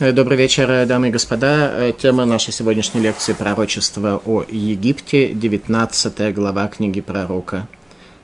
Э, добрый вечер, дамы и господа. Э, тема нашей сегодняшней лекции – пророчество о Египте, 19 глава книги пророка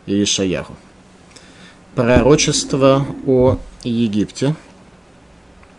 Иешаяху. Пророчество о Египте.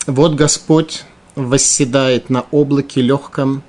Вот Господь восседает на облаке легком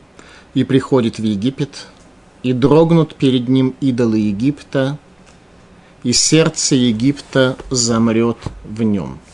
и приходит в Египет, и дрогнут перед ним идолы Египта, и сердце Египта замрет в нем –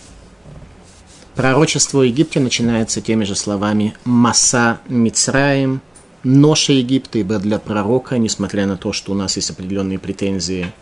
Пророчество о Египте начинается теми же словами «Маса Мицраим», «Ноша Египта», ибо для пророка, несмотря на то, что у нас есть определенные претензии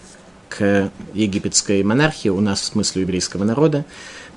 к египетской монархии, у нас в смысле еврейского народа,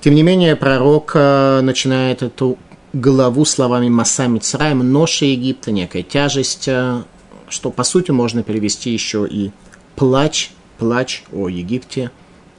тем не менее пророк э, начинает эту главу словами «Маса Мицраим», «Ноша Египта», некая тяжесть, э, что по сути можно перевести еще и «плач», «плач о Египте»,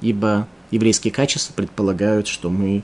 ибо еврейские качества предполагают, что мы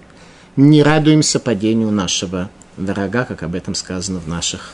не радуемся падению нашего врага, как об этом сказано в наших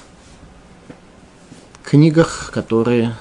книгах, которые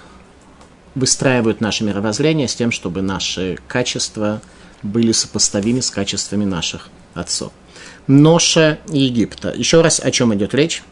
выстраивают наше мировоззрение с тем, чтобы наши качества были сопоставимы с качествами наших отцов. Ноша Египта. Еще раз, о чем идет речь?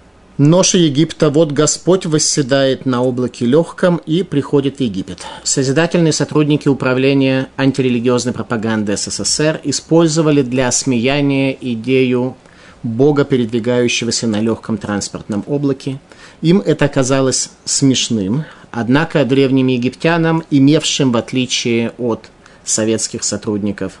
Ноша Египта, вот Господь восседает на облаке легком и приходит в Египет. Созидательные сотрудники управления антирелигиозной пропаганды СССР использовали для осмеяния идею Бога, передвигающегося на легком транспортном облаке. Им это казалось смешным, однако древним египтянам, имевшим, в отличие от советских сотрудников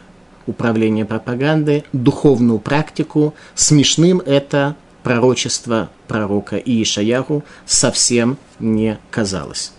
управления пропаганды, духовную практику, смешным это пророчество пророка Иешаяху совсем не казалось.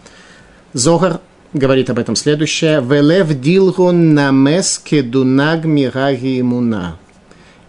Зогар говорит об этом следующее. «Велев дилгон намес кедунаг мираги имуна».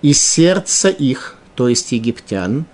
«И сердце их, то есть египтян,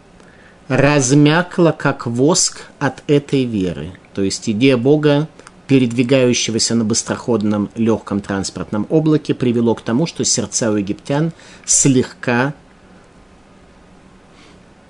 размякло, как воск от этой веры». То есть идея Бога, передвигающегося на быстроходном легком транспортном облаке, привело к тому, что сердца у египтян слегка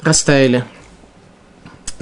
растаяли.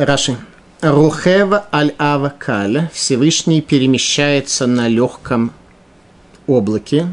Раши. Рухева аль-Авакаль, Всевышний перемещается на легком облаке.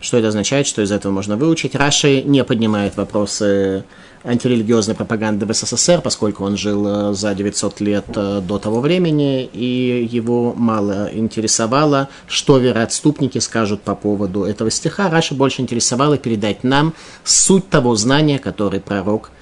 Что это означает, что из этого можно выучить? Раши не поднимает вопросы антирелигиозной пропаганды в СССР, поскольку он жил э, за 900 лет э, до того времени, и его мало интересовало, что вероотступники скажут по поводу этого стиха. Раши больше интересовало передать нам суть того знания, который пророк –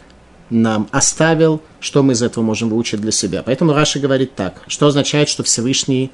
нам оставил, что мы из этого можем выучить для себя. Поэтому Раши говорит так, что означает, что Всевышний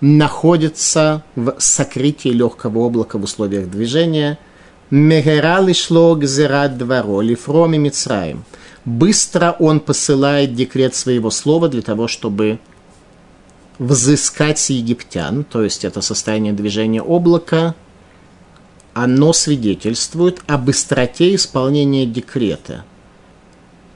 находится в сокрытии легкого облака в условиях движения. Мегерали шло гзерат дворо, лифроми мицраем. Быстро он посылает декрет своего слова для того, чтобы взыскать египтян, то есть это состояние движения облака, оно свидетельствует о быстроте исполнения декрета –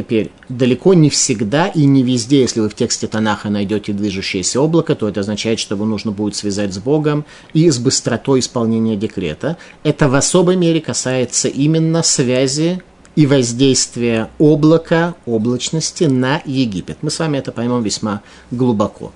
Теперь, далеко не всегда и не везде, если вы в тексте Танаха найдете движущееся облако, то это означает, что его нужно будет связать с Богом и с быстротой исполнения декрета. Это в особой мере касается именно связи и воздействия облака, облачности на Египет. Мы с вами это поймем весьма глубоко.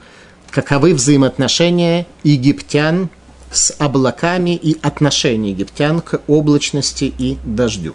Каковы взаимоотношения египтян с облаками и отношения египтян к облачности и дождю.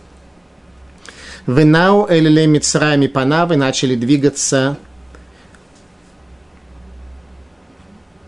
Венау элиле Мицрами Панавы начали двигаться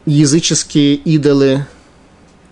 языческие идолы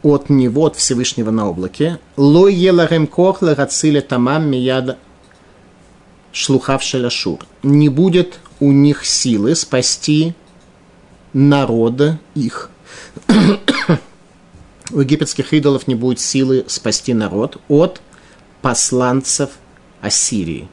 от него, от Всевышнего на облаке. Лой еларем кох лагациля тамам мияд шлухав шалашур. Не будет у них силы спасти народа их. у египетских идолов не будет силы спасти народ от посланцев Ассирии.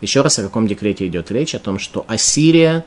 Еще раз, о каком декрете идет речь? О том, что Ассирия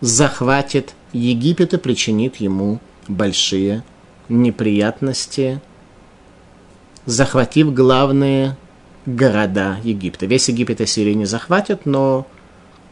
захватит Египет и причинит ему большие неприятности, захватив главные города Египта. Весь Египет Ассирия не захватит, но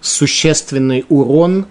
существенный урон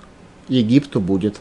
Египту будет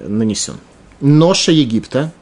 нанесен. Ноша Египта,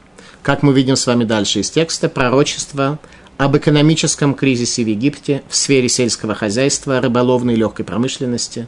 как мы видим с вами дальше из текста, пророчество – об экономическом кризисе в Египте в сфере сельского хозяйства, рыболовной и легкой промышленности,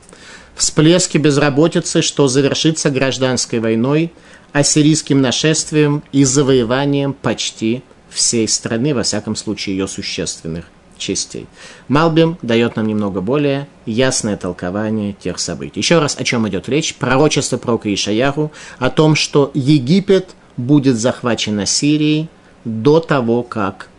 всплеске безработицы, что завершится гражданской войной, ассирийским нашествием и завоеванием почти всей страны, во всяком случае ее существенных частей. Малбим дает нам немного более ясное толкование тех событий. Еще раз, о чем идет речь? Пророчество про Ишаяху о том, что Египет будет захвачен Ассирией до того, как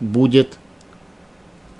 будет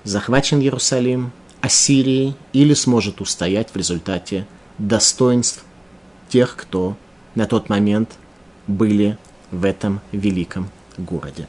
захвачен Иерусалим Ассирией или сможет устоять в результате достоинств тех, кто на тот момент были в этом великом городе.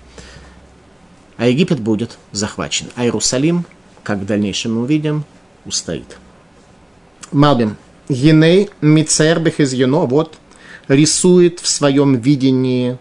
А Египет будет захвачен. А Иерусалим, как в дальнейшем мы увидим, устоит. Малбим. Еней Мицербех из Юно, вот, рисует в своем видении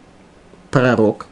пророк.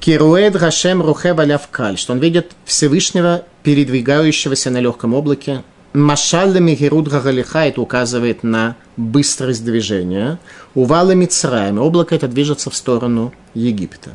Кируэд Рашем Рухева Лявкаль, что он видит Всевышнего, передвигающегося на легком облаке. Машалами Герут Гагалиха это указывает на быстрость движения. Увалы Мицраем, облако это движется в сторону Египта.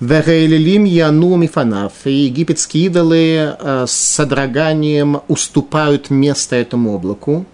Верейлилим Яну Мифанаф. И египетские идолы э, с содроганием уступают место этому облаку.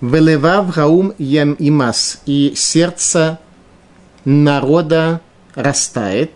Велевав Раум Ям Имас. И сердце народа растает.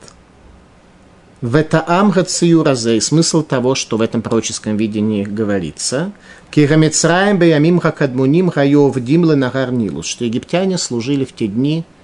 Ветаам Гациюразей. Смысл того, что в этом пророческом видении говорится. Кирамицраем Беямим Хакадмуним Хайов Димле Нагар Что египтяне служили в те дни –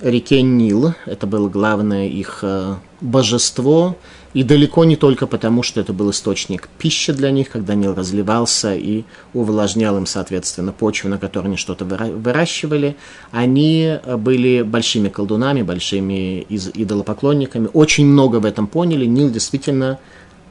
реке Нил. Это было главное их э, божество. И далеко не только потому, что это был источник пищи для них, когда Нил разливался и увлажнял им, соответственно, почву, на которой они что-то выращивали. Они были большими колдунами, большими идолопоклонниками. Очень много в этом поняли. Нил действительно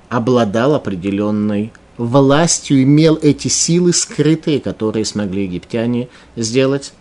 обладал определенной властью, имел эти силы скрытые, которые смогли египтяне сделать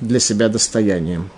для себя достоянием.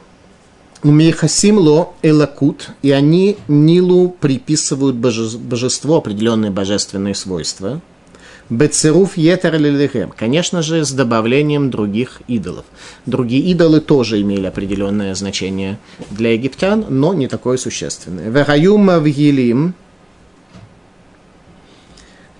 Умейхасим ло элакут, и они Нилу приписывают божество, определенные божественные свойства. Бецеруф етер лилихем. Конечно же, с добавлением других идолов. Другие идолы тоже имели определенное значение для египтян, но не такое существенное. Вераюм мавгилим,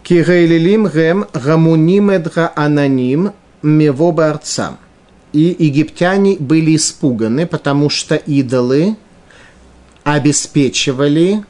кирейлилим гем гамуним эдра ананим мево барцам и египтяне были испуганы, потому что идолы обеспечивали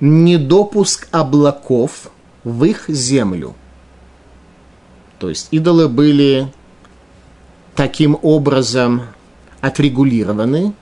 недопуск облаков в их землю. То есть идолы были таким образом отрегулированы,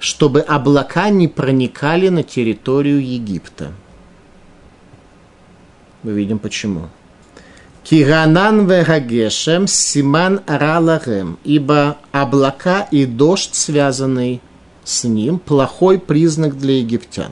чтобы облака не проникали на территорию Египта. Мы видим почему. Киранан вегагешем симан ралахем, ибо облака и дождь, связанный с ним, плохой признак для египтян.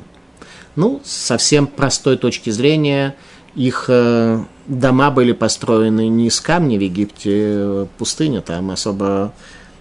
Ну, совсем простой точки зрения, их э, дома были построены не из камня в Египте, э, пустыня, там особо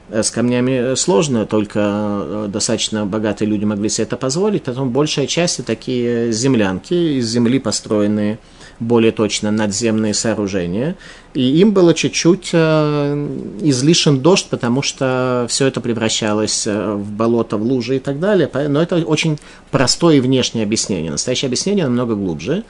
э, с камнями сложно, только достаточно богатые люди могли себе это позволить, потом большая часть такие землянки из земли построенные более точно надземные сооружения. И им было чуть-чуть э, излишен дождь, потому что все это превращалось э, в болото, в лужи и так далее. Но это очень простое внешнее объяснение. Настоящее объяснение намного глубже,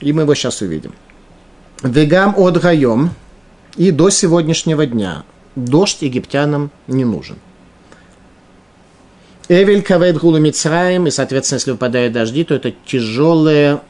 и мы его сейчас увидим. Вегам от Гайом и до сегодняшнего дня дождь египтянам не нужен. Эвель кавет гулу и, соответственно, если выпадают дожди, то это тяжелое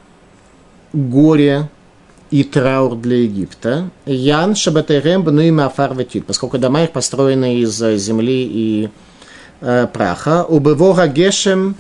горе и траур для Египта. Ян Шабатерем Бнуим Афар Ветит, поскольку дома их построены из земли и э, праха. У Бевора Гешем,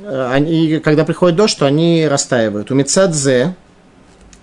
э, они, когда приходит дождь, то они растаивают. У Мицадзе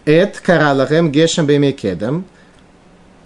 Эд Каралахем Гешем Бемекедем.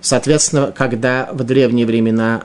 Соответственно, когда в древние времена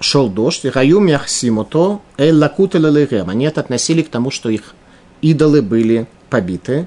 шел дождь, Раюм Яхсимуто Эль Лакут Они это относили к тому, что их идолы были побиты.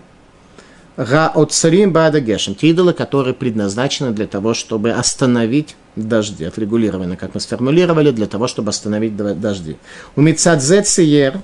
Га от царим бада гешем. Те идолы, которые предназначены для того, чтобы остановить дожди. Отрегулированы, как мы сформулировали, для того, чтобы остановить дожди. У мицадзе циер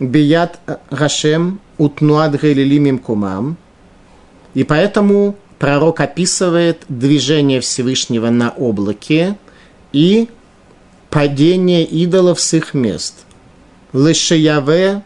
бият гашем утнуад гелилимим кумам. И поэтому пророк описывает движение Всевышнего на облаке и падение идолов с их мест. Лешеяве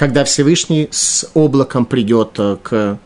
когда Всевышний с облаком придет э, к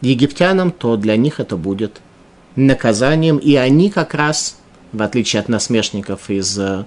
египтянам, то для них это будет наказанием, и они как раз, в отличие от насмешников из э,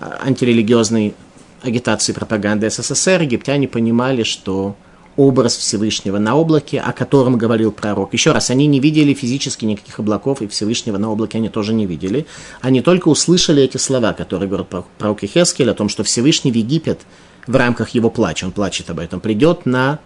антирелигиозной агитации и пропаганды СССР, египтяне понимали, что образ Всевышнего на облаке, о котором говорил пророк. Еще раз, они не видели физически никаких облаков, и Всевышнего на облаке они тоже не видели. Они только услышали эти слова, которые говорит пророк Ихескель о том, что Всевышний в Египет в рамках его плача, он плачет об этом, придет на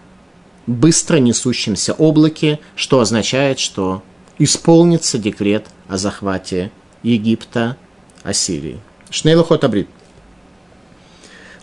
быстро несущемся облаке, что означает, что исполнится декрет о захвате Египта Ассирии. Шнейлухот Абрит.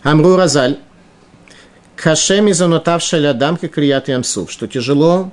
Амру Разаль. Кашеми занутавший лядам крият ямсув, что тяжело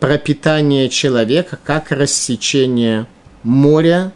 пропитание человека, как рассечение моря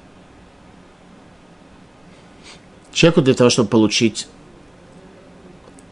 человеку для того, чтобы получить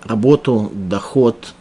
работу, доход,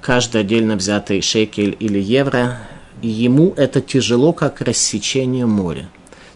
каждый отдельно взятый шекель или евро, ему это тяжело, как рассечение моря.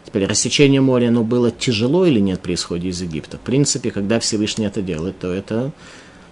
Теперь рассечение моря, оно было тяжело или нет при исходе из Египта? В принципе, когда Всевышний это делает, то это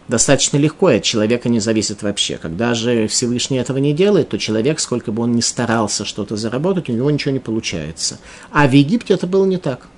достаточно легко, и от человека не зависит вообще. Когда же Всевышний этого не делает, то человек, сколько бы он ни старался что-то заработать, у него ничего не получается. А в Египте это было не так.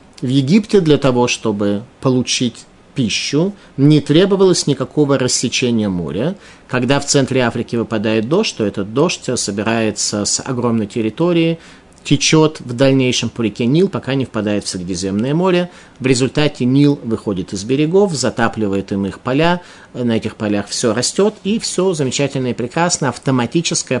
В Египте для того, чтобы получить пищу, не требовалось никакого рассечения моря. Когда в центре Африки выпадает дождь, то этот дождь собирается с огромной территории, течет в дальнейшем по реке Нил, пока не впадает в Средиземное море. В результате Нил выходит из берегов, затапливает им их поля, на этих полях все растет, и все замечательно и прекрасно, автоматическая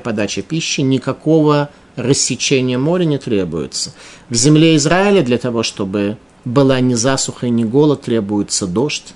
подача пищи, никакого рассечения моря не требуется. В земле Израиля для того, чтобы была ни засуха, ни голод, требуется дождь.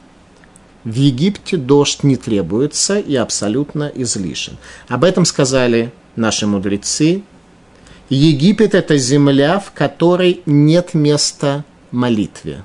В Египте дождь не требуется и абсолютно излишен. Об этом сказали наши мудрецы Египет – это земля, в которой нет места молитве.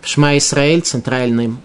В Шма Исраэль, центральном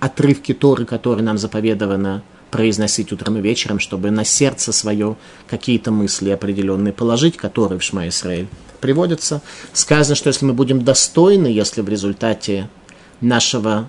отрывке Торы, который нам заповедовано произносить утром и вечером, чтобы на сердце свое какие-то мысли определенные положить, которые в Шма Исраэль приводятся. Сказано, что если мы будем достойны, если в результате нашего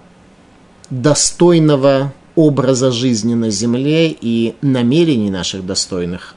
достойного образа жизни на земле и намерений наших достойных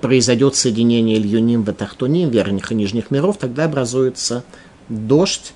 произойдет соединение Ильюним в Атахтуним, верхних и нижних миров, тогда образуется дождь,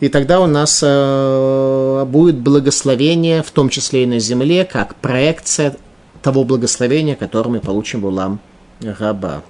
и тогда у нас э, будет благословение, в том числе и на земле, как проекция того благословения, которое мы получим в Улам Раба.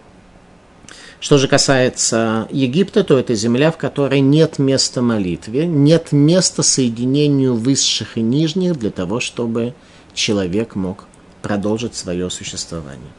Что же касается Египта, то это земля, в которой нет места молитве, нет места соединению высших и нижних для того, чтобы человек мог продолжить свое существование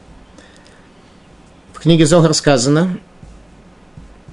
книге Зогар сказано,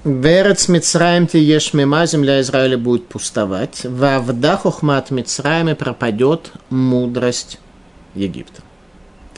Верец Мицраем ты ешь мема, земля Израиля будет пустовать. Во вдах ухмат Мицраем пропадет мудрость Египта.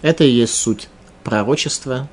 Это и есть суть пророчества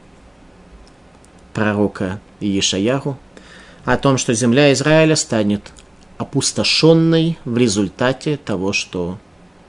пророка Иешаяху о том, что земля Израиля станет опустошенной в результате того, что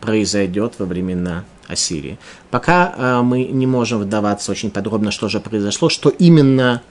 произойдет во времена Ассирии. Пока э, мы не можем вдаваться очень подробно, что же произошло, что именно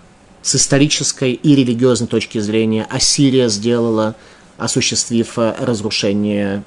с исторической и религиозной точки зрения Ассирия сделала, осуществив э, разрушение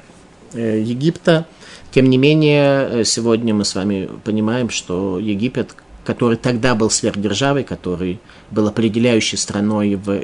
э, Египта. Тем не менее, э, сегодня мы с вами понимаем, что Египет, который тогда был сверхдержавой, который был определяющей страной в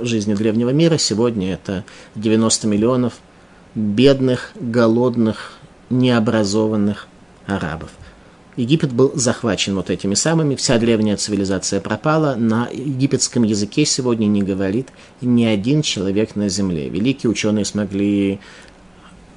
жизни древнего мира, сегодня это 90 миллионов бедных, голодных, необразованных арабов. Египет был захвачен вот этими самыми, вся древняя цивилизация пропала, на египетском языке сегодня не говорит ни один человек на земле. Великие ученые смогли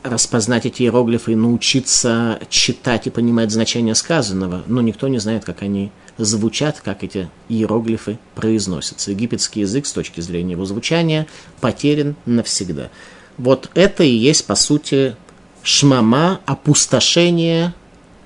распознать эти иероглифы и научиться читать и понимать значение сказанного, но никто не знает, как они звучат, как эти иероглифы произносятся. Египетский язык с точки зрения его звучания потерян навсегда. Вот это и есть, по сути, шмама, опустошение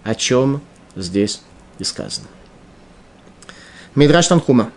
о чем здесь и сказано. Мидраш Танхума.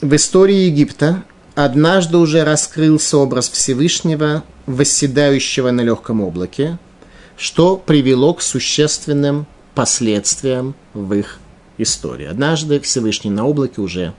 В истории Египта однажды уже раскрылся образ Всевышнего, восседающего на легком облаке, что привело к существенным последствиям в их истории. Однажды Всевышний на облаке уже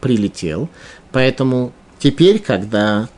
прилетел, поэтому теперь, когда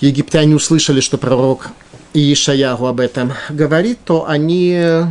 египтяне услышали, что пророк Ишаягу об этом говорит, то они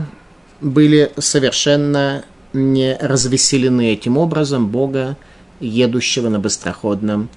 были совершенно не развеселены этим образом Бога, едущего на быстроходном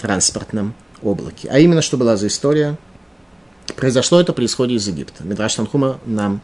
транспортном облаке. А именно, что была за история? Произошло это при исходе из Египта. Мидраш Танхума нам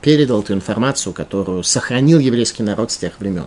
передал эту информацию, которую сохранил еврейский народ с тех времен.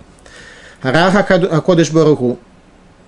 Раха Акодыш Баругу,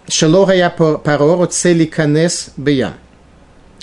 Шелора я парору цели канес бея.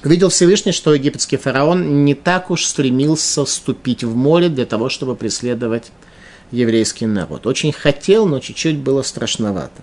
Видел Всевышний, что египетский фараон не так уж стремился вступить в море для того, чтобы преследовать еврейский народ. Очень хотел, но чуть-чуть было страшновато.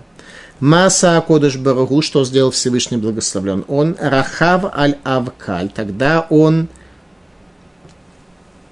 Маса Акодыш Баругу, что сделал Всевышний благословлен? Он Рахав аль-Авкаль. Тогда он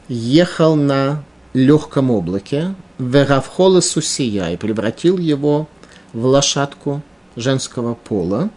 ехал на легком облаке, Веравхола Сусия, и превратил его в лошадку женского пола,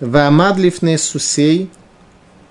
Ваамадлифне Сусей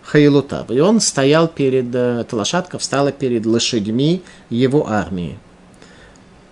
Хайлутав. И он стоял перед, э, эта лошадка встала перед лошадьми его армии.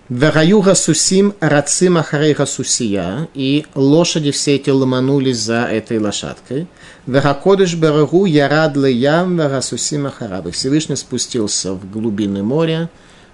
Вараю Расусим Рацим Ахарей Расусия, и лошади все эти ломанулись за этой лошадкой. Веракодыш Барагу Ярад Ям Варасусим Ахарабы. Всевышний спустился в глубины моря,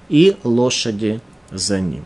и лошади за ним.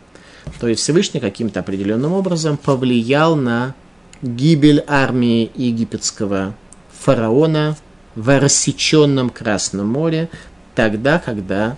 То есть Всевышний каким-то определенным образом повлиял на гибель армии египетского фараона в рассеченном Красном море, тогда, когда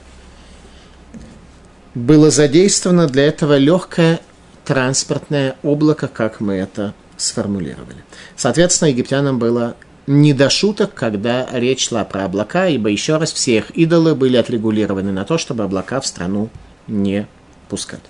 было задействовано для этого легкое транспортное облако, как мы это сформулировали. Соответственно, египтянам было не до шуток, когда речь шла про облака, ибо еще раз все их идолы были отрегулированы на то, чтобы облака в страну не пускать.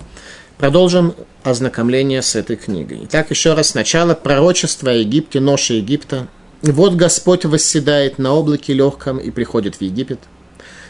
Продолжим ознакомление с этой книгой. Итак, еще раз сначала пророчество о Египте, ноша Египта. Вот Господь восседает на облаке легком и приходит в Египет.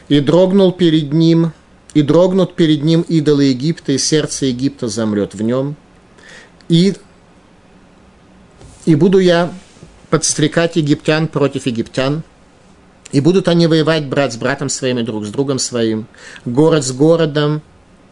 И дрогнул перед ним и дрогнут перед ним идолы Египта, и сердце Египта замрет в нем. И, и буду я подстрекать египтян против египтян, и будут они воевать брат с братом своим и друг с другом своим, город с городом,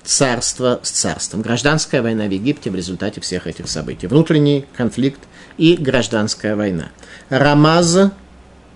царство с царством. Гражданская война в Египте в результате всех этих событий. Внутренний конфликт и гражданская война. Рамаз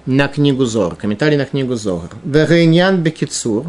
на книгу Зор, комментарий на книгу Зор. Верейнян бекицур,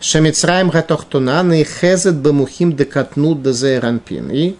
Шамицраем Гатохтунан и Хезет Бамухим Декатнут Дезеранпин. И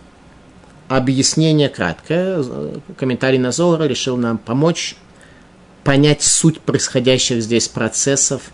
объяснение краткое. Комментарий на Зора решил нам помочь понять суть происходящих здесь процессов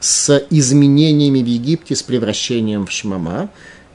с изменениями в Египте, с превращением в Шмама.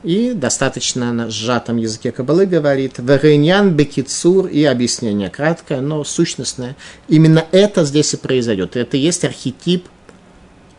И достаточно на сжатом языке Кабалы говорит «Вереньян бекицур» и объяснение краткое, но сущностное. Именно это здесь и произойдет. Это есть архетип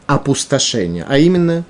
опустошения, а именно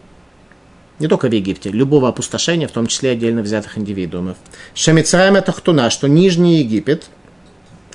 не только в Египте, любого опустошения, в том числе отдельно взятых индивидуумов. Шамицраем это хтуна, что Нижний Египет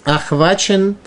охвачен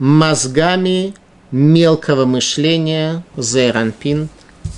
мозгами мелкого мышления зейранпин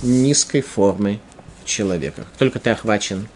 низкой формы человека. Только ты охвачен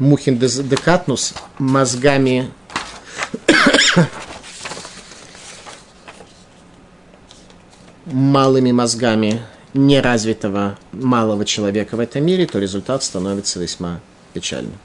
мухин декатнус мозгами малыми мозгами неразвитого малого человека в этом мире, то результат становится весьма печальным.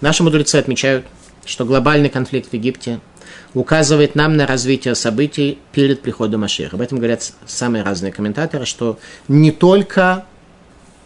Наши мудрецы отмечают, что глобальный конфликт в Египте указывает нам на развитие событий перед приходом Машеха. Об этом говорят самые разные комментаторы, что не только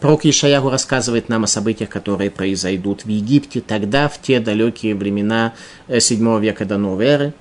пророк Ишаягу рассказывает нам о событиях, которые произойдут в Египте тогда, в те далекие времена 7 э, века до новой эры,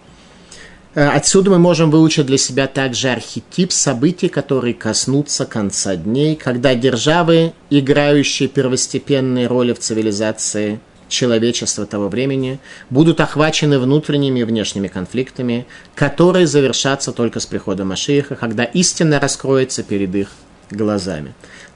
Э, отсюда мы можем выучить для себя также архетип событий, которые коснутся конца дней, когда державы, играющие первостепенные роли в цивилизации человечества того времени, будут охвачены внутренними и внешними конфликтами, которые завершатся только с приходом Машииха, когда истина раскроется перед их глазами.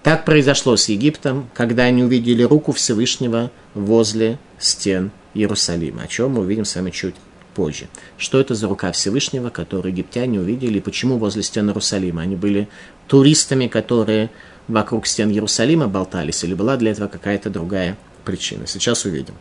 Так произошло с Египтом, когда они увидели руку Всевышнего возле стен Иерусалима, о чем мы увидим с вами чуть позже. Что это за рука Всевышнего, которую египтяне увидели, и почему возле стен Иерусалима? Они были туристами, которые вокруг стен Иерусалима болтались, или была для этого какая-то другая причина? Сейчас увидим.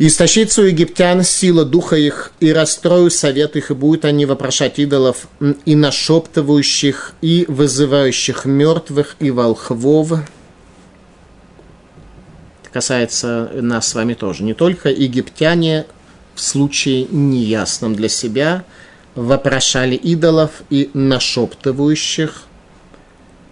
И истощится у египтян сила духа их, и расстрою совет их, и будут они вопрошать идолов, и нашептывающих, и вызывающих мертвых, и волхвов. Это касается нас с вами тоже. Не только египтяне в случае неясном для себя вопрошали идолов и нашептывающих,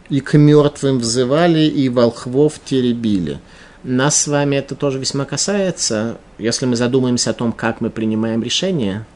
и к мертвым взывали, и волхвов теребили. Нас с вами это тоже весьма касается. Если мы задумаемся о том, как мы принимаем решения,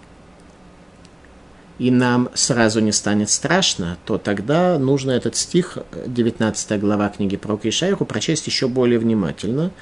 и нам сразу не станет страшно, то тогда нужно этот стих, 19 глава книги про Ишайху, прочесть еще более внимательно.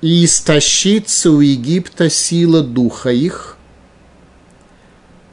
«И истощится у Египта сила духа их,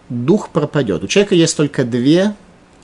дух пропадет». У человека есть только две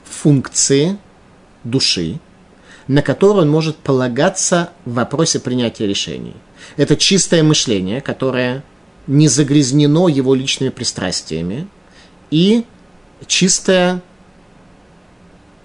функции души, на которые он может полагаться в вопросе принятия решений. Это чистое мышление, которое не загрязнено его личными пристрастиями, и чистое,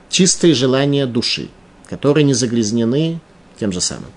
чистые желания души, которые не загрязнены тем же самым.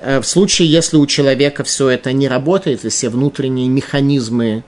Э, в случае, если у человека все это не работает, и все внутренние механизмы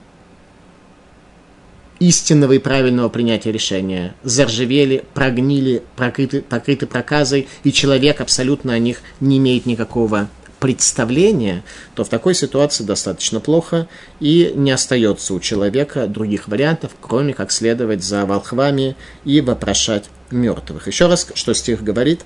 истинного и правильного принятия решения заржавели, прогнили, покрыты, покрыты проказой, и человек абсолютно о них не имеет никакого представления, то в такой ситуации достаточно плохо, и не остается у человека других вариантов, кроме как следовать за волхвами и вопрошать мертвых. Еще раз, что стих говорит.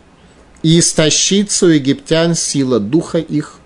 «И истощится у египтян сила духа их,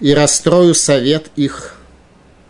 и расстрою совет их».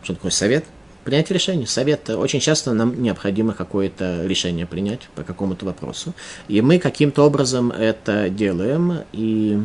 Что такое совет? принять решение. Совет. Очень часто нам необходимо какое-то решение принять по какому-то вопросу. И мы каким-то образом это делаем. И,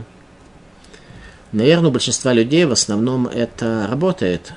наверное, у большинства людей в основном это работает.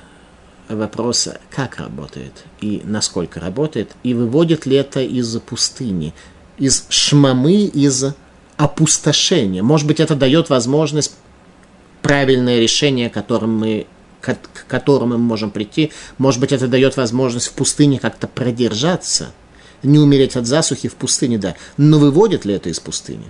Вопрос, как работает и насколько работает, и выводит ли это из пустыни, из шмамы, из опустошения. Может быть, это дает возможность правильное решение, которым мы к, которому мы можем прийти. Может быть, это дает возможность в пустыне как-то продержаться, не умереть от засухи в пустыне, да. Но выводит ли это из пустыни?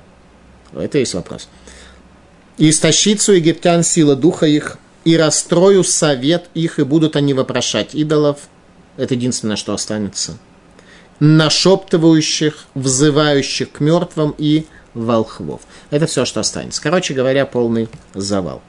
Это есть вопрос. «И истощится у египтян сила духа их, и расстрою совет их, и будут они вопрошать идолов». Это единственное, что останется. Нашептывающих, взывающих к мертвым и волхвов. Это все, что останется. Короче говоря, полный завал.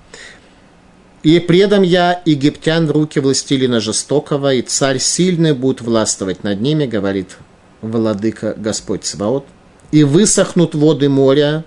И предам я египтян в руки властелина жестокого, и царь сильный будет властвовать над ними, говорит владыка Господь Цваот. И высохнут воды моря,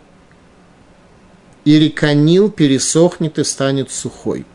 и река Нил пересохнет и станет сухой.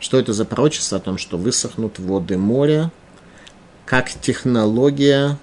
Что это за пророчество о том, что высохнут воды моря, как технология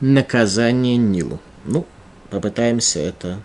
наказания Нилу? Ну, попытаемся это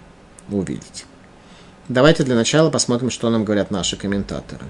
увидеть. Давайте для начала посмотрим, что нам говорят наши комментаторы.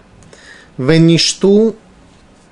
Веништу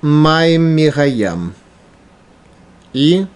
маем мигаям. И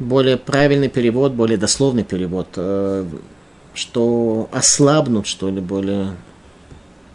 более правильный перевод, более дословный перевод, э, что ослабнут, что ли, более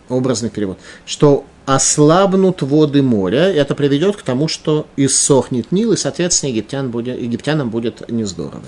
образный перевод, что ослабнут воды моря, и это приведет к тому, что иссохнет Нил, и, соответственно, египтян будет, египтянам будет не здорово.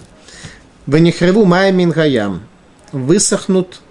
Венихреву мая мингаям. Высохнут,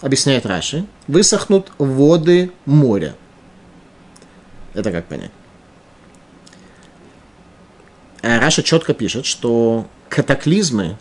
объясняет Раши, высохнут воды моря. Это как понять? А Раша четко пишет, что катаклизмы,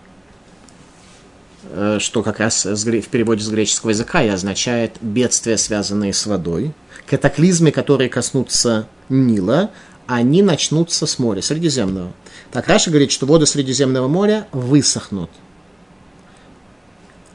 э, что как раз в переводе с греческого языка и означает бедствия, связанные с водой, катаклизмы, которые коснутся Нила, они начнутся с моря Средиземного. Так Раша говорит, что воды Средиземного моря высохнут.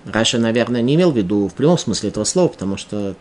Раша, наверное, не имел в виду в прямом смысле этого слова, потому что,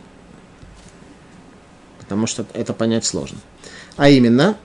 потому что это понять сложно. А именно,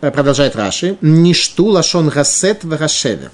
продолжает Раши, «Ништу лашон гасет варашевер».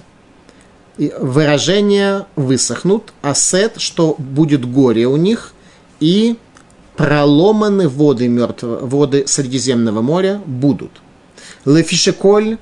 Выражения высохнут, а сет, что будет горе у них, и проломаны воды, мертвого, воды Средиземного моря будут. Лефишеколь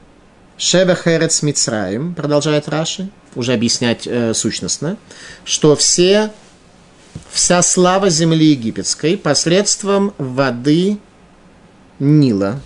Шевехерец Мицраим, продолжает Раши, уже объяснять э, сущностно, что все, вся слава земли египетской посредством воды Нила.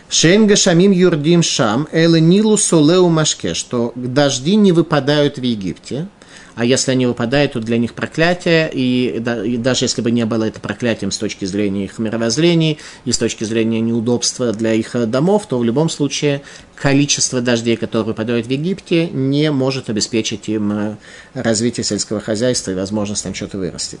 Шейн Гашамим Юрдим Шам, Эле Нилу Солеу Машке, что дожди не выпадают в Египте – а если они выпадают, то для них проклятие, и, да, и даже если бы не было это проклятием с точки зрения их мировоззрений и с точки зрения неудобства для их домов, то в любом случае количество дождей, которые выпадают в Египте, не может обеспечить им э, развитие сельского хозяйства и возможность там что-то вырастить.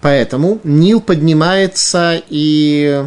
Поэтому Нил поднимается и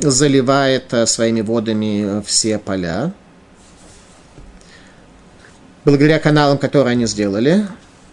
заливает э, своими водами все поля, благодаря каналам, которые они сделали.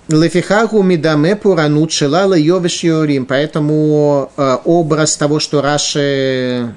Лефихагу мидаме пуранут шелала йовиш йорим. Поэтому э, образ того, что Раши,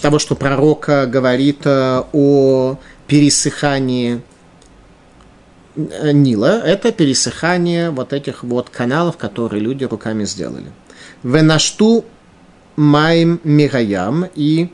того, что пророк говорит э, о пересыхании Нила, это пересыхание вот этих вот каналов, которые люди руками сделали. Венашту маем мигаям и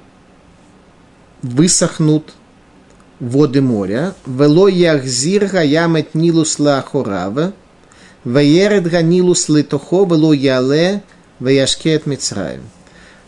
высохнут воды моря. Вело яхзир гаям эт нилус лахорава. Ваерет ганилус литохо вело яле ваяшкет мицраем.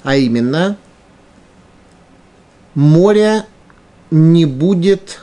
А именно, море не будет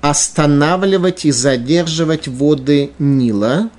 останавливать и задерживать воды Нила,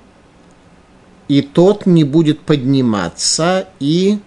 и тот не будет подниматься и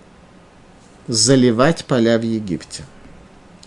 заливать поля в Египте.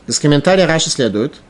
Из комментария Раши следует,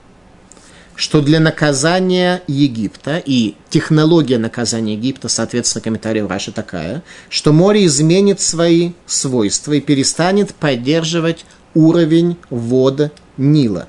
что для наказания Египта и технология наказания Египта, соответственно, комментарий Раши такая, что море изменит свои свойства и перестанет поддерживать уровень воды Нила.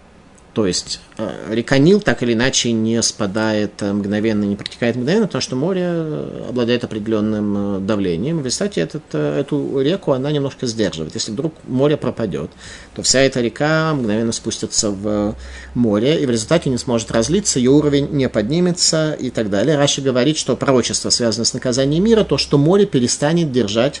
То есть э, река Нил так или иначе не спадает э, мгновенно, не протекает мгновенно, потому что море э, обладает определенным давлением. В результате этот, эту реку она немножко сдерживает. Если вдруг море пропадет, то вся эта река мгновенно спустится в море, и в результате не сможет разлиться, ее уровень не поднимется и так далее. Раши говорит, что пророчество связано с наказанием мира, то, что море перестанет держать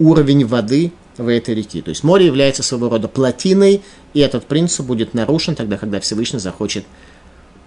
уровень воды в этой реке. То есть море является своего рода плотиной, и этот принцип будет нарушен тогда, когда Всевышний захочет,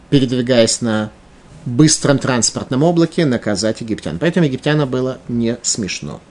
передвигаясь на быстром транспортном облаке, наказать египтян. Поэтому египтянам было не смешно.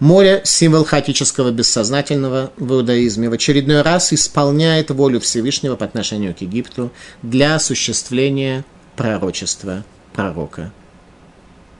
Море – символ хаотического бессознательного в иудаизме. В очередной раз исполняет волю Всевышнего по отношению к Египту для осуществления пророчества пророка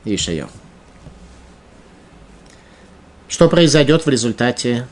Ишаяху. Что произойдет в результате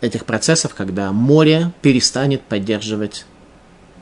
этих процессов, когда море перестанет поддерживать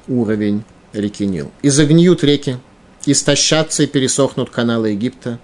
уровень реки Нил? И загниют реки, истощатся и пересохнут каналы Египта,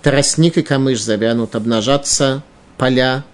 тростник и камыш завянут, обнажатся поля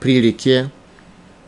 при реке,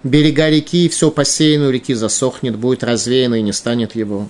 берега реки и все посеяно у реки засохнет, будет развеяно и не станет его.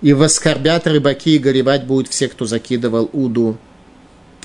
И воскорбят рыбаки, и горевать будут все, кто закидывал уду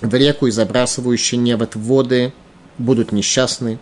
в реку и забрасывающие невод воды будут несчастны,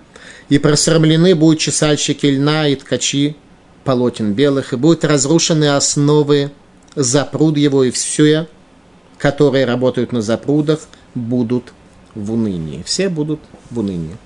и просрамлены будут чесальщики льна и ткачи полотен белых, и будут разрушены основы запруд его, и все, которые работают на запрудах, будут в унынии. Все будут в унынии.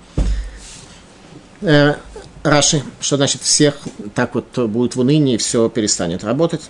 Э, Раши, что значит всех так вот будет в унынии, все перестанет работать.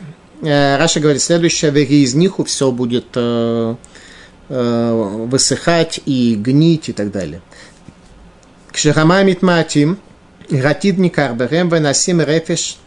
Э, Раши говорит следующее, из них все будет Э, высыхать и гнить и так далее. Кшерама митматим, ратид никарберем, выносим рефеш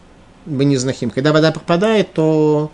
бенезнахим. Когда вода пропадает, то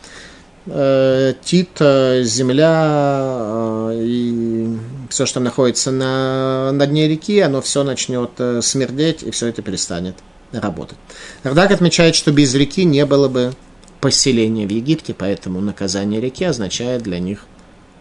э, тит, э, земля э, и все, что находится на, на дне реки, оно все начнет э, смердеть, и все это перестанет работать. Равдак отмечает, что без реки не было бы поселения в Египте, поэтому наказание реки означает для них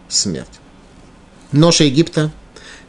смерть. Ноша Египта,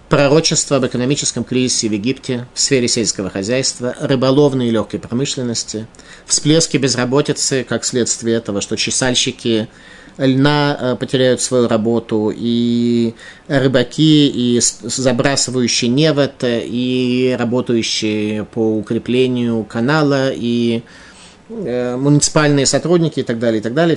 пророчество об экономическом кризисе в Египте в сфере сельского хозяйства, рыболовной и легкой промышленности, всплески безработицы, как следствие этого, что чесальщики льна э, потеряют свою работу, и рыбаки, и забрасывающие невод, и работающие по укреплению канала, и Э, муниципальные сотрудники и так далее, и так далее,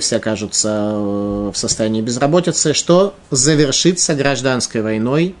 все окажутся э, в состоянии безработицы, что завершится гражданской войной,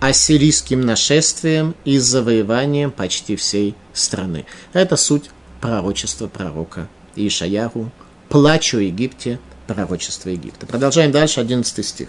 ассирийским нашествием и завоеванием почти всей страны. Это суть пророчества пророка Ишаяру, плачу Египте, пророчество Египта. Продолжаем дальше, 11 стих.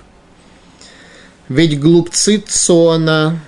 Ведь глупцы Цона,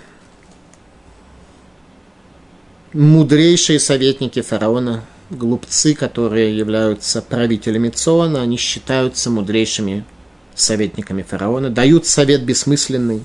мудрейшие советники фараона, глупцы, которые являются правителями Цона, они считаются мудрейшими советниками фараона, дают совет бессмысленный.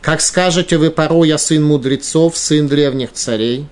Как скажете вы порой, я сын мудрецов, сын древних царей.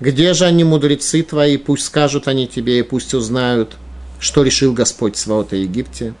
Где же они, мудрецы твои, пусть скажут они тебе и пусть узнают, что решил Господь Сваота Египте.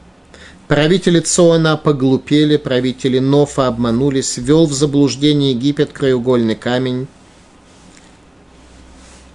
Правители Цоана поглупели, правители Нофа обманулись, вел в заблуждение Египет краеугольный камень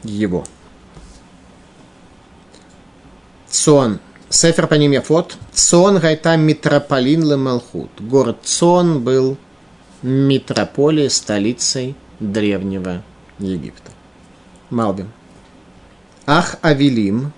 его. Цон. Сефер по ним Яфот. Цон гайта митрополин лемалхут. Город Цон был метрополией, столицей древнего Египта. Малбим. Ах Авелим.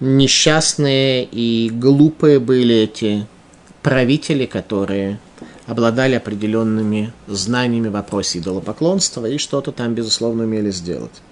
Несчастные и глупые были эти правители, которые обладали определенными знаниями в вопросе идолопоклонства и что-то там, безусловно, умели сделать.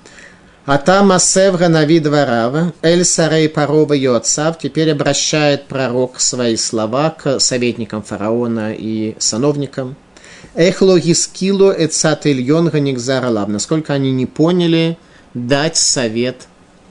А там Асевра Нави Дварава, Эль Сарей Парова Йоцав, теперь обращает пророк свои слова к советникам фараона и сановникам. Эхло Гискило Эцат Ильон Ганикзаралав, насколько они не поняли дать совет,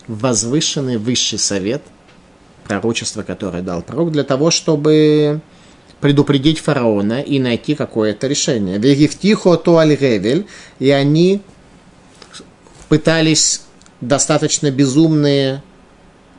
возвышенный высший совет, пророчество, которое дал пророк, для того, чтобы предупредить фараона и найти какое-то решение. Вегифтихо туаль ревель, и они пытались достаточно безумные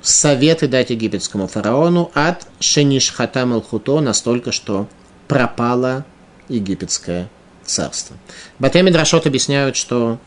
советы дать египетскому фараону от Шенишхата Малхуто настолько, что пропало египетское царство. Батеми Драшот объясняют, что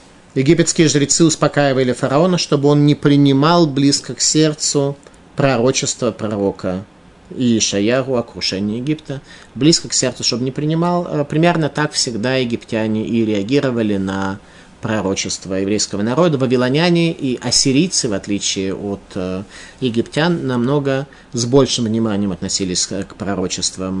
египетские жрецы успокаивали фараона, чтобы он не принимал близко к сердцу пророчество пророка и о крушении Египта близко к сердцу, чтобы не принимал. Э, примерно так всегда египтяне и реагировали на пророчество еврейского народа. Вавилоняне и ассирийцы, в отличие от э, египтян, намного с большим вниманием относились к пророчествам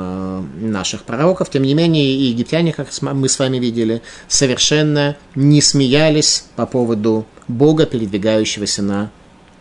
э, наших пророков. Тем не менее, и египтяне, как мы с вами видели, совершенно не смеялись по поводу Бога, передвигающегося на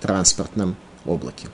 транспортном облаке.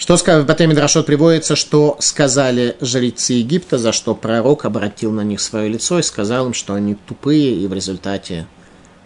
Что в Батеме Драшот приводится, что сказали жрецы Египта, за что пророк обратил на них свое лицо и сказал им, что они тупые и в результате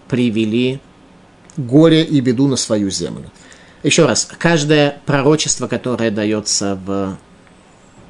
привели горе и беду на свою землю. Еще раз, каждое пророчество, которое дается в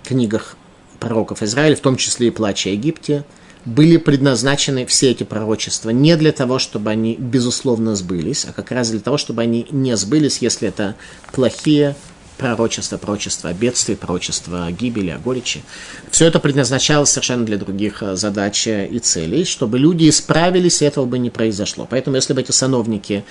книгах пророков Израиля, в том числе и плача Египте, были предназначены все эти пророчества не для того, чтобы они безусловно сбылись, а как раз для того, чтобы они не сбылись, если это плохие пророчество, пророчество о бедствии, пророчество о гибели, о горечи. Все это предназначалось совершенно для других э, задач и целей, чтобы люди исправились, и этого бы не произошло. Поэтому, если бы эти сановники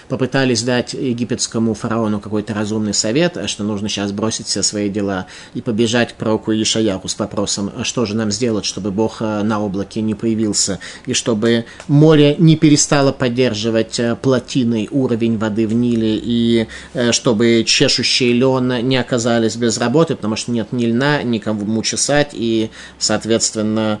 попытались дать египетскому фараону какой-то разумный совет, что нужно сейчас бросить все свои дела и побежать к пророку Ишаяху с вопросом, «А что же нам сделать, чтобы Бог э, на облаке не появился, и чтобы море не перестало поддерживать э, плотиной уровень воды в Ниле, и чтобы чешущий лен не оказались без работы, потому что нет ни льна, никому чесать, и, соответственно,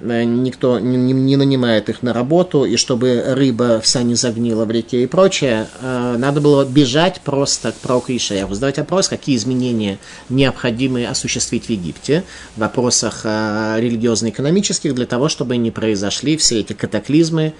э, никто не, не нанимает их на работу, и чтобы рыба вся не загнила в реке и прочее, э, надо было бежать просто к пророку Ишаяху, задавать вопрос, какие изменения необходимы осуществить в Египте в вопросах э, религиозно-экономических для того, чтобы не произошли все эти катаклизмы,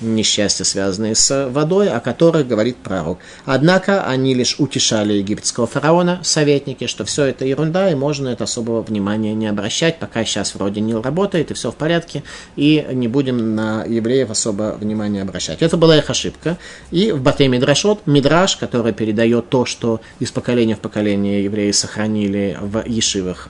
несчастья, связанные с водой, о которых говорит пророк. Однако они лишь утешали египетского фараона, советники, что все это ерунда, и можно это особого внимания не обращать, пока сейчас вроде не работает, и все в порядке, и не будем на евреев особо внимания обращать. Это была их ошибка. И в Бате Мидрашот, Мидраш, который передает то, что из поколения в поколение евреи сохранили в Ешивах,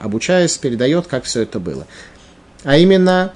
обучаясь, передает, как все это было. А именно,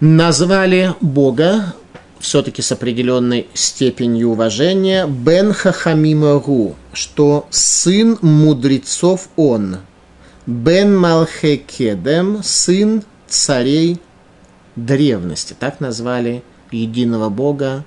назвали Бога все-таки с определенной степенью уважения, Бен Хахамимару, что сын мудрецов он, Бен Малхекедем, сын царей древности. Так назвали единого Бога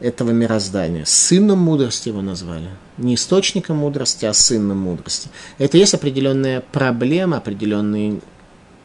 этого мироздания. Сыном мудрости его назвали. Не источником мудрости, а сыном мудрости. Это есть определенная проблема, определенные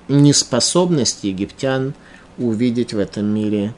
неспособность египтян – увидеть в этом мире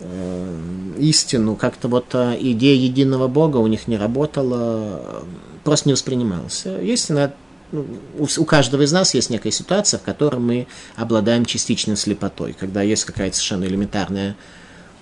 э, истину. Как-то вот э, идея единого Бога у них не работала, просто не воспринималась. Истина ну, у каждого из нас есть некая ситуация, в которой мы обладаем частичной слепотой, когда есть какая-то совершенно элементарная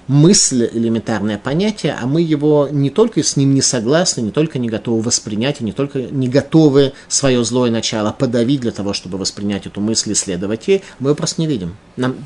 мысль, элементарное понятие, а мы его не только с ним не согласны, не только не готовы воспринять, и не только не готовы свое злое начало подавить для того, чтобы воспринять эту мысль и следовать ей, мы его просто не видим. Нам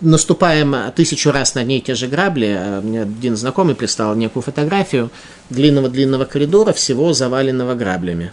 наступаем тысячу раз на одни и те же грабли. А мне один знакомый прислал некую фотографию длинного-длинного коридора, всего заваленного граблями.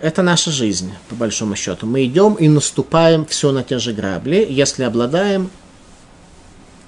Это наша жизнь, по большому счету. Мы идем и наступаем все на те же грабли. Если обладаем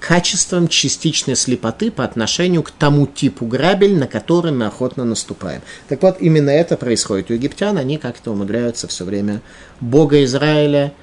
качеством частичной слепоты по отношению к тому типу грабель, на который мы охотно наступаем. Так вот, именно это происходит у египтян. Они как-то умудряются все время Бога Израиля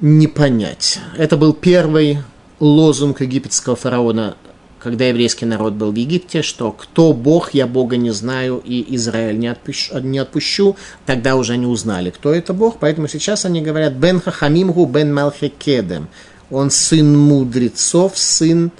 не понять. Это был первый лозунг египетского фараона, когда еврейский народ был в Египте, что кто Бог, я Бога не знаю, и Израиль не отпущу, не отпущу, тогда уже они узнали, кто это Бог, поэтому сейчас они говорят «Бен Хахамимгу бен Малхекедем», он сын мудрецов, сын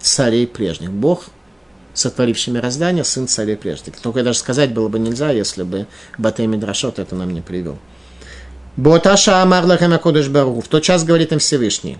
царей прежних. Бог, сотворивший мироздание, сын царей прежних. Только даже сказать было бы нельзя, если бы Батей Мидрашот это нам не привел. Боташа Амар Лахамакодыш Бару. В тот час говорит им Всевышний.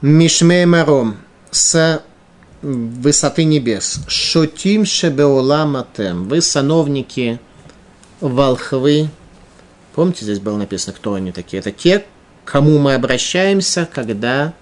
Мишмей Маром с высоты небес. Шотим шебеоламатем. Вы сановники волхвы. Помните, здесь было написано, кто они такие? Это те, кому мы обращаемся, когда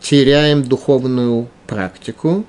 теряем духовную практику.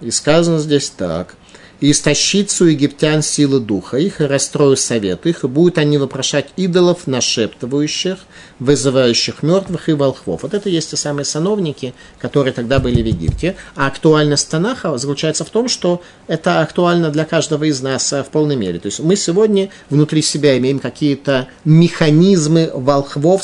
И сказано здесь так и истощится у египтян силы духа их, и расстрою совет их, и будут они вопрошать идолов, нашептывающих, вызывающих мертвых и волхвов. Вот это есть те самые сановники, которые тогда были в Египте. А актуальность Танаха заключается в том, что это актуально для каждого из нас в полной мере. То есть мы сегодня внутри себя имеем какие-то механизмы волхвов,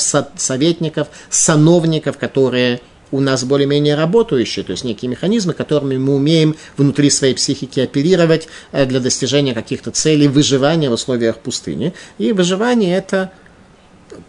советников, сановников, которые у нас более-менее работающие, то есть некие механизмы, которыми мы умеем внутри своей психики оперировать э, для достижения каких-то целей выживания в условиях пустыни. И выживание это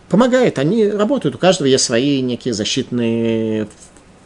помогает, они работают, у каждого есть свои некие защитные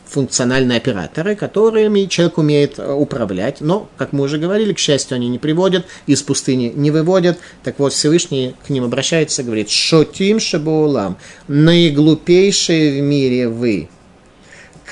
функциональные операторы, которыми человек умеет э, управлять, но, как мы уже говорили, к счастью, они не приводят, из пустыни не выводят. Так вот, Всевышний к ним обращается и говорит, «Шотим шабуулам, наиглупейшие в мире вы,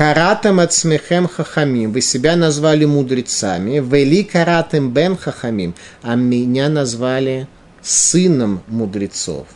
Каратам от смехем хахамим. Вы себя назвали мудрецами. Вели каратам бен хахамим. А меня назвали сыном мудрецов.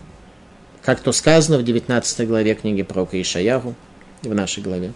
Как то сказано в 19 главе книги про Ишаягу, в нашей главе.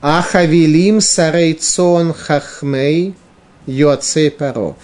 Ахавилим сарейцон хахмей йоцей паро.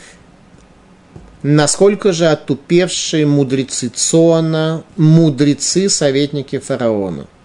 Насколько же отупевшие мудрецы Цона, мудрецы, советники фараона –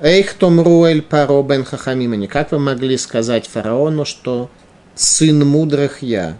Эйх Томруэль Паро бен Хахамимани, как вы могли сказать фараону, что сын мудрых я,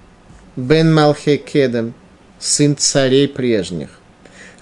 бен Малхе Кедем, сын царей прежних.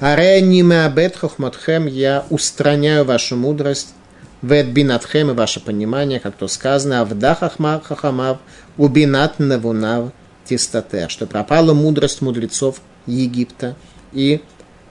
Аре ниме абет хохматхем, я устраняю вашу мудрость, вет бинатхем и ваше понимание, как то сказано, авдах хахамав, убинат навунав тистатер, что пропала мудрость мудрецов Египта, и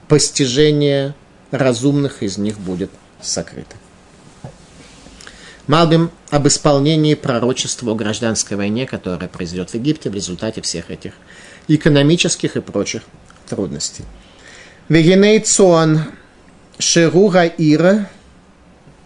постижение разумных из них будет сокрыто. Малбим об исполнении пророчества о гражданской войне, которая произойдет в Египте в результате всех этих экономических и прочих трудностей. Вегеней Цуан Шеруга Ира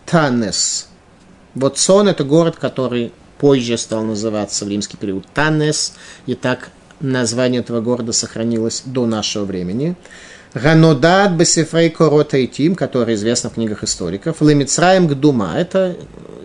Танес. Вот Цон – это город, который позже стал называться в римский период Танес, и так название этого города сохранилось до нашего времени. Ганодат Бесифрей Корота Тим, который известно в книгах историков. Лемицраем Гдума, это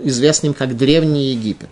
известным как Древний Египет.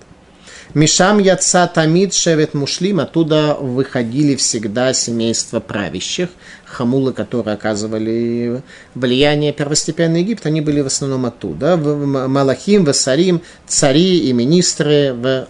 Мишам Яца Тамид Шевет Мушлим, оттуда выходили всегда семейства правящих, хамулы, которые оказывали влияние первостепенного Египта, они были в основном оттуда. Малахим, Васарим, цари и министры в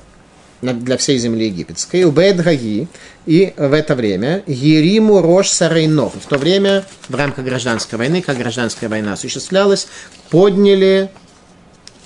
для всей земли египетской. Убед Гаги. И в это время Ериму Рош Сарейнов. В то время, в рамках гражданской войны, как гражданская война осуществлялась, подняли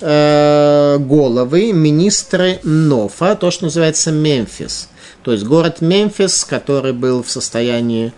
э, головы министры Нофа, то, что называется Мемфис. То есть город Мемфис, который был в состоянии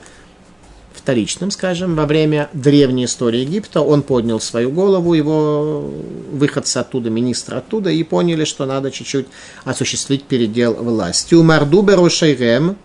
вторичным, скажем, во время древней истории Египта, он поднял свою голову, его выходцы оттуда, министр оттуда, и поняли, что надо чуть-чуть осуществить передел власти. У Мардуберу Шейрем,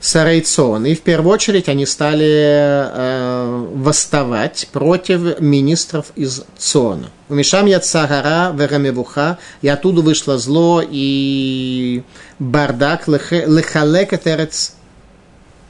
Сарейцон. И в первую очередь они стали э, восставать против министров из Цона. У Мишам Яцагара Верамевуха, и оттуда вышло зло и бардак лехалек этерец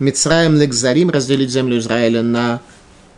Мицраем Лекзарим, разделить землю Израиля на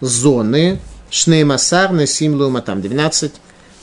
зоны, Шнеймасар, Несим Луматам, 12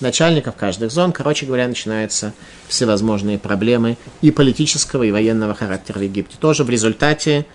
начальников каждых зон. Короче говоря, начинаются всевозможные проблемы и политического, и военного характера в Египте. Тоже в результате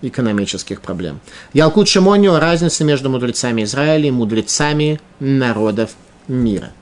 экономических проблем. Ялкут Шимонио – разница между мудрецами Израиля и мудрецами народов мира.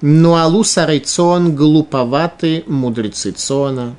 Нуалу Сарайцон – глуповатые мудрецы Цона.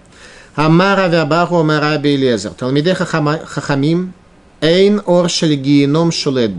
Амара Вябаху Мараби Лезер. Талмиде Хахамим Эйн Ор Геном Шулет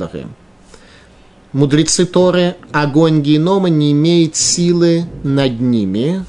Мудрецы Торы, огонь генома не имеет силы над ними.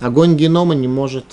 Огонь генома не может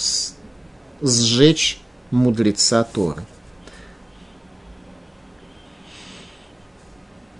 сжечь мудреца Торы.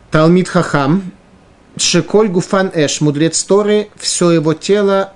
Талмит Хахам, Шеколь Гуфан Эш, мудрец Торы, все его тело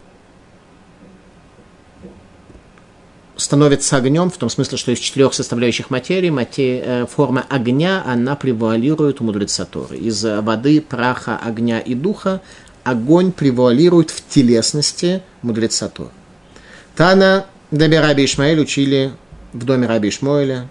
становится огнем, в том смысле, что из четырех составляющих материи, материя, э, форма огня, она превуалирует у мудреца Торы. Из воды, праха, огня и духа огонь превуалирует в телесности мудреца Торы. Тана Даби Раби Ишмаэль учили в доме Раби Ишмоэля.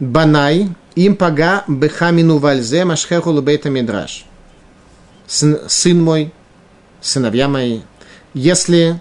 Банай им пага бехамину вальзе машхеху лубейта мидраш. Сын мой, сыновья мои, если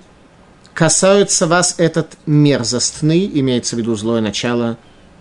касаются вас этот мерзостный, имеется в виду злое начало,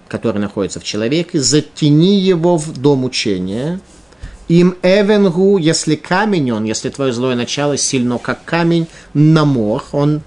которое находится в человеке, затяни его в дом учения. Им эвенгу, если камень он, если твое злое начало сильно как камень, намор, он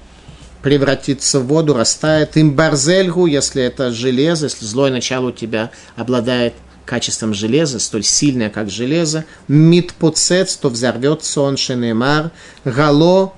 превратится в воду, растает. Им барзельгу, если это железо, если злое начало у тебя обладает качеством железа, столь сильное, как железо, митпоцец, то взорвется он шенемар, гало,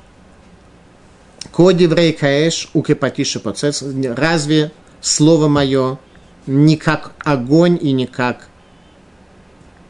кодиврей каэш, укепатиши поцец, разве слово мое не как огонь и не как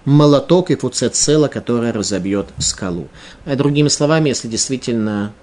молоток и фуцецела, которая разобьет скалу. А другими словами, если действительно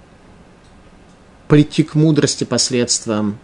прийти к мудрости посредством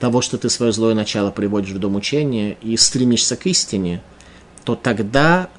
того, что ты свое злое начало приводишь в дом учения и стремишься к истине, то тогда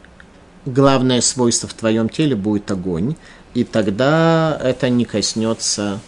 главное свойство в твоем теле будет огонь, и тогда это не коснется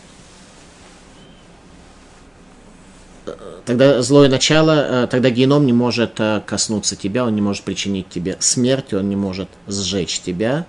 тогда злое начало, э, тогда геном не может э, коснуться тебя, он не может причинить тебе смерть, он не может сжечь тебя.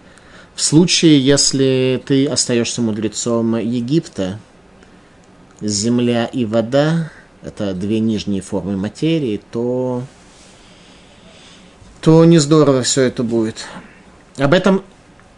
В случае, если ты остаешься мудрецом Египта, земля и вода, это две нижние формы материи, то, то не здорово все это будет. Об этом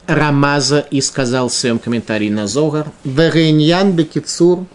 Рамаза и сказал в своем комментарии на Зогар. Вереньян бекицур,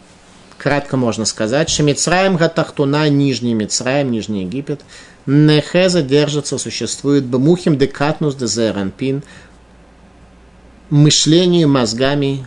кратко можно сказать, что Мицраем Гатахтуна, Нижний Мицраем, Нижний Египет, Нехеза держится, существует Бмухим декатнус дезеранпин, мышлению, мозгами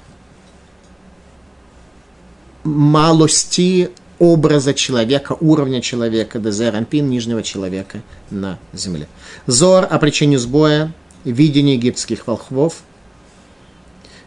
малости образа человека, уровня человека, дезерампин, нижнего человека на земле. Зор о причине сбоя, видение египетских волхвов.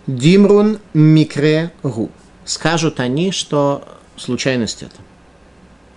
Димрун микре гу. Скажут они, что случайность это.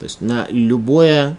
То есть на любое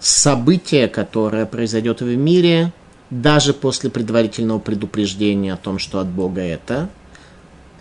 событие, которое произойдет в мире, даже после предварительного предупреждения о том, что от Бога это,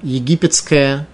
египетское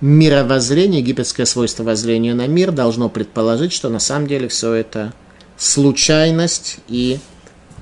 мировоззрение, египетское свойство воззрения на мир должно предположить, что на самом деле все это случайность, и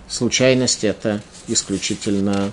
случайность это исключительно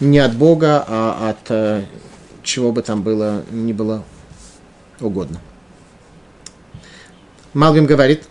не от Бога, а от э, чего бы там было, ни было угодно. Малвим говорит,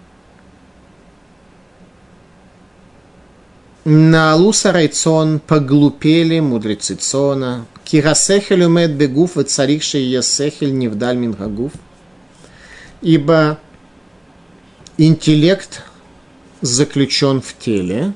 на Луса Райцон поглупели мудрецы Цона, Кирасехель умеет бегуф, и царикший есехель невдаль мингагуф. Ибо интеллект заключен в теле,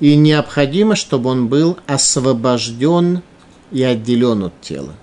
и необходимо, чтобы он был освобожден и отделен от тела.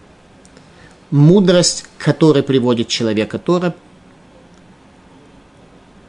Мудрость, которая приводит человека Тора,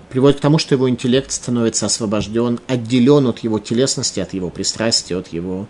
приводит к тому, что его интеллект становится освобожден, отделен от его телесности, от его пристрастия, от его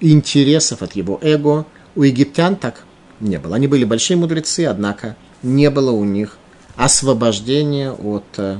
интересов, от его эго. У египтян так не было. Они были большие мудрецы, однако не было у них освобождения от э,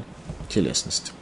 телесности.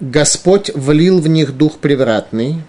Господь влил в них дух превратный,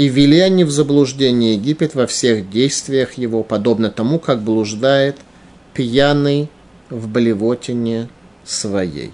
и вели они в заблуждение Египет во всех действиях его, подобно тому, как блуждает пьяный в блевотине своей.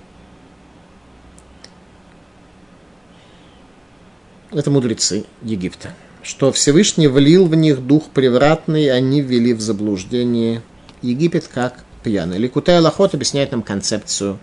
это мудрецы Египта, что Всевышний влил в них дух превратный, они ввели в заблуждение Египет как пьяный. Ликутей Лахот объясняет нам концепцию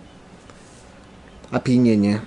опьянения.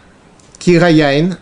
Кираяин,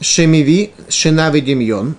шемиви, шинави демьон.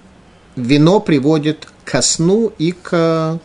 Вино приводит ко сну и к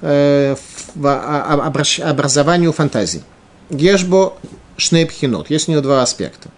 э, образованию фантазий. Гешбо шнейпхинот. Есть у него два аспекта.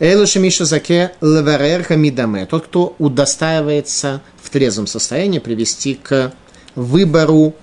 Эйлуши Миша Заке Леверер Хамидаме. Тот, кто удостаивается в трезвом состоянии привести к выбору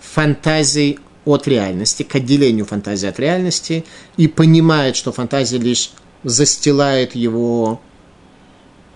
фантазий от реальности, к отделению фантазии от реальности и понимает, что фантазия лишь застилает его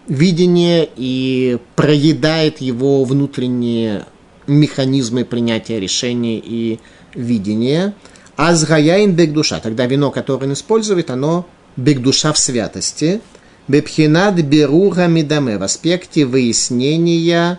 видение и проедает его внутренние механизмы принятия решений и видения. Азгаяин бег душа. Тогда вино, которое он использует, оно бег душа в святости. Бепхинад берура мидаме в аспекте выяснения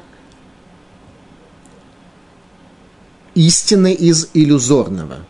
истины из иллюзорного.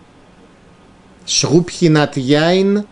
Шрубхинат яин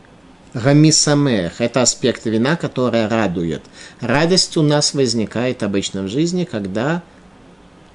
гамисамех – это аспект вина, который радует. Радость у нас возникает обычно в жизни, когда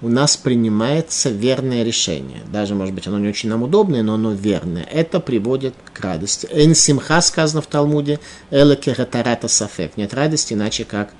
у нас принимается верное решение. Даже, может быть, оно не очень нам удобное, но оно верное. Это приводит к радости. Эн симха сказано в Талмуде, эла кератарата сафек. Нет радости, иначе как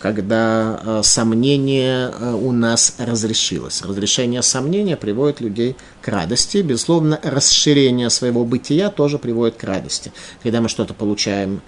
когда э, сомнение э, у нас разрешилось. Разрешение сомнения приводит людей к радости. Безусловно, расширение своего бытия тоже приводит к радости. Когда мы что-то получаем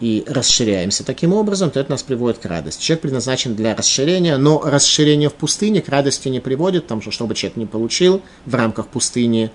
и расширяемся таким образом, то это нас приводит к радости. Человек предназначен для расширения, но расширение в пустыне к радости не приводит, потому что чтобы человек не получил в рамках пустыни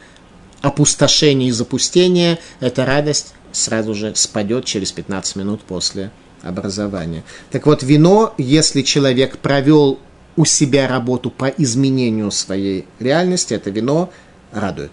опустошение и запустение, эта радость сразу же спадет через 15 минут после образования. Так вот, вино, если человек провел у себя работу по изменению своей реальности, это вино радует.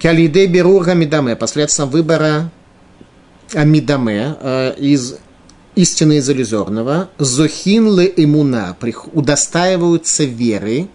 Калиде берура мидаме, посредством выбора амидаме э, из истины из иллюзорного, зохин ле имуна, удостаиваются веры,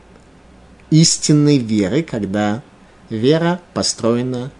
истинной веры, когда вера построена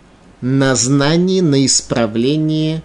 на знании, на исправлении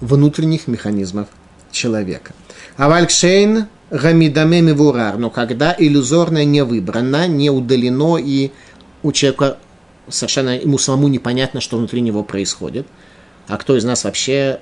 внутренних механизмов человека. А валькшейн гамидаме мивурар, но когда иллюзорное не выбрано, не удалено, и у человека совершенно ему самому непонятно, что внутри него происходит. А кто из нас вообще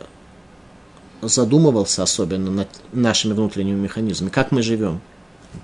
задумывался особенно над нашими внутренними механизмами, как мы живем?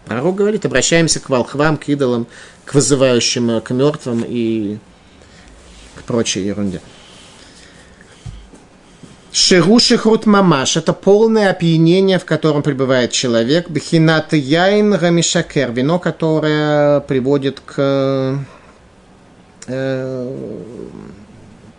Пророк говорит, обращаемся к волхвам, к идолам, к вызывающим, к мертвым и к прочей ерунде. Шерушихрут мамаш – это полное опьянение, в котором пребывает человек. Бхинат яин рамишакер – вино, которое приводит к э,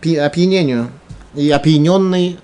опьянению. И опьяненный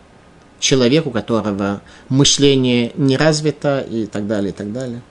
человек, у которого мышление не развито и так далее, и так далее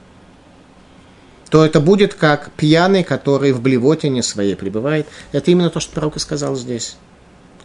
то это будет как пьяный, который в блевотине своей пребывает. Это именно то, что пророк и сказал здесь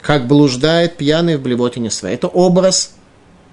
как блуждает пьяный в блевотине своей. Это образ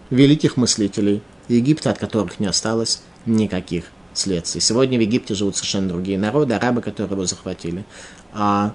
великих мыслителей Египта, от которых не осталось никаких следствий. Сегодня в Египте живут совершенно другие народы, арабы, которые его захватили. А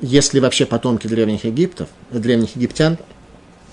если вообще потомки древних Египтов, древних египтян,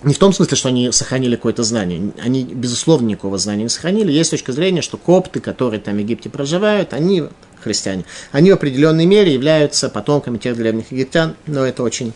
не в том смысле, что они сохранили какое-то знание. Они, безусловно, никакого знания не сохранили. Есть точка зрения, что копты, которые там в Египте проживают, они христиане. Они в определенной мере являются потомками тех древних египтян, но это очень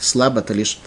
слабо, это лишь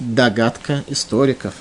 догадка историков.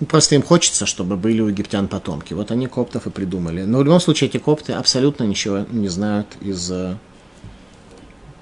Ну, просто им хочется, чтобы были у египтян потомки. Вот они коптов и придумали. Но в любом случае эти копты абсолютно ничего не знают из э,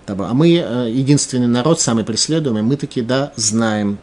того. А мы э, единственный народ, самый преследуемый, мы таки, да, знаем,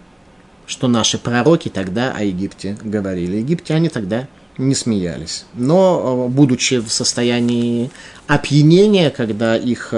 что наши пророки тогда о Египте говорили. Египтяне тогда не смеялись. Но, э, будучи в состоянии опьянения, когда их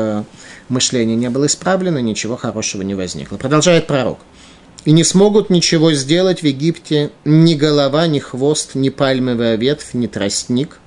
мышление не было исправлено, ничего хорошего не возникло. Продолжает пророк. И не смогут ничего сделать в Египте ни голова, ни хвост, ни пальмовая ветвь, ни тростник.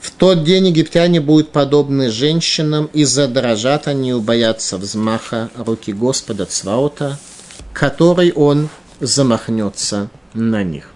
В тот день египтяне будут подобны женщинам, и задрожат они, убоятся взмаха руки Господа Цваота, который он замахнется на них.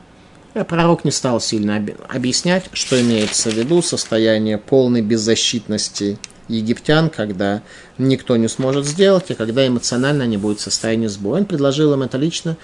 А пророк не стал сильно объяснять, что имеется в виду состояние полной беззащитности египтян, когда никто не сможет сделать, и когда эмоционально они будут в состоянии сбоя. Он предложил им это лично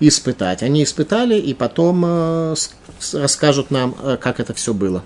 испытать. Они испытали, и потом э, расскажут нам, э, как это все было.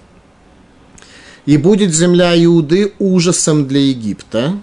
И будет земля Иуды ужасом для Египта.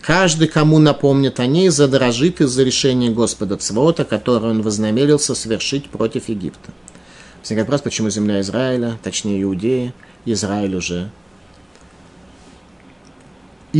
Каждый, кому напомнит о ней, задрожит из-за решения Господа Цвота, которое он вознамерился совершить против Египта. Возникает вопрос, почему земля Израиля, точнее Иудея, Израиль уже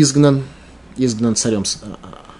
изгнан, изгнан царем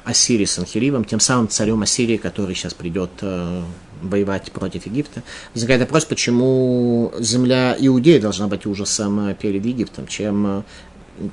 Ассирии Санхиривом, тем самым царем Ассирии, который сейчас придет э, воевать против Египта. Возникает вопрос, почему земля Иудеи должна быть ужасом перед Египтом, чем э,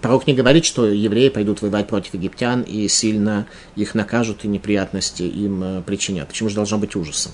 Пророк не говорит, что евреи пойдут воевать против египтян и сильно их накажут и неприятности им э, причинят. Почему же должно быть ужасом?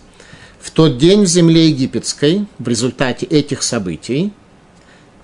В тот день в земле египетской, в результате этих событий,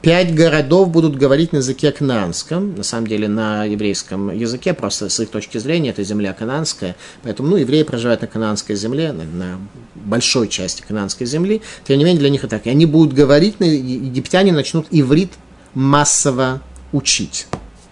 пять городов будут говорить на языке кананском, на самом деле на еврейском языке, просто с их точки зрения это земля кананская, поэтому ну, евреи проживают на кананской земле, на, на большой части кананской земли, тем не менее для них это так. И они будут говорить, египтяне начнут иврит массово учить.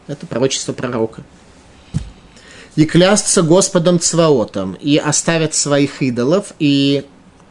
Это пророчество пророка. И клясться Господом Цваотом, и оставят своих идолов, и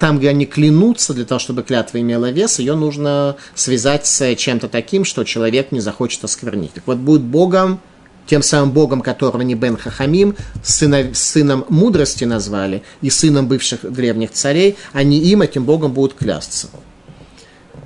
там, где они клянутся, для того, чтобы клятва имела вес, ее нужно связать с чем-то таким, что человек не захочет осквернить. Так вот, будет Богом, тем самым Богом, которого не Бен Хахамим, сына, сыном мудрости назвали, и сыном бывших древних царей, они им, этим Богом, будут клясться.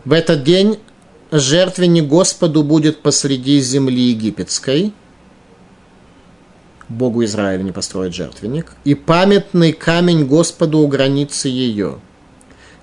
В этот день жертвенник Господу будет посреди земли египетской. Богу Израиля не построит жертвенник. И памятный камень Господу у границы ее.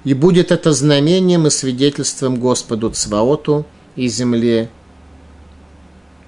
И будет это знамением и свидетельством Господу Цваоту и земле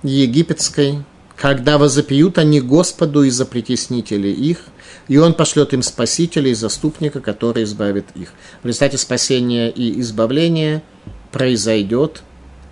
египетской, когда возопьют они Господу из-за притеснителей их, и Он пошлет им спасителя и заступника, который избавит их. В результате спасения и избавления произойдет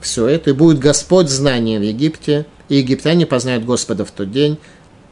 все это, и будет Господь знание в Египте, и египтяне познают Господа в тот день,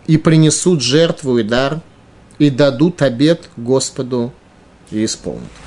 и принесут жертву и дар, и дадут обед Господу и исполнят.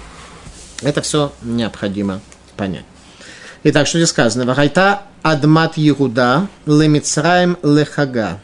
Это все необходимо понять. Итак, что здесь сказано? Вахайта адмат Егуда лемицраем лехага.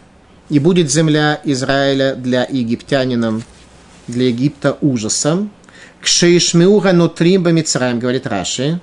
И будет земля Израиля для египтянинам, для Египта ужасом. Кшеишмеуга нутрим бамицраем, говорит Раши.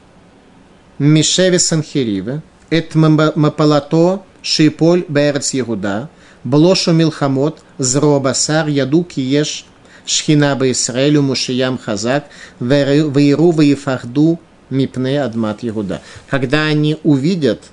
Мишеве Санхириве, Эт Мапалато Шиполь Берец Егуда, Блошу Милхамот, Зробасар, Яду Киеш, Шхина Исраэлю Мушиям Хазак, Вейру Вейфахду Мипне Адмат Егуда. Когда они увидят,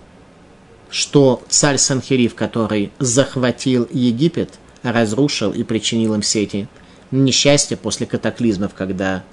что царь Санхирив, который захватил Египет, разрушил и причинил им все эти несчастья после катаклизмов, когда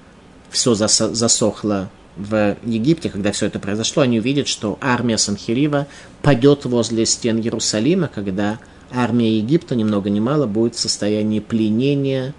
все засохло в Египте, когда все это произошло, они увидят, что армия Санхирива падет возле стен Иерусалима, когда армия Египта, ни много ни мало, будет в состоянии пленения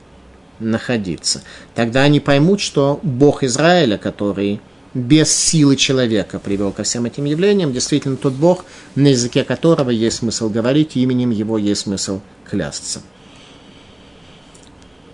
находиться. Тогда они поймут, что Бог Израиля, который без силы человека привел ко всем этим явлениям, действительно тот Бог, на языке которого есть смысл говорить, именем его есть смысл клясться.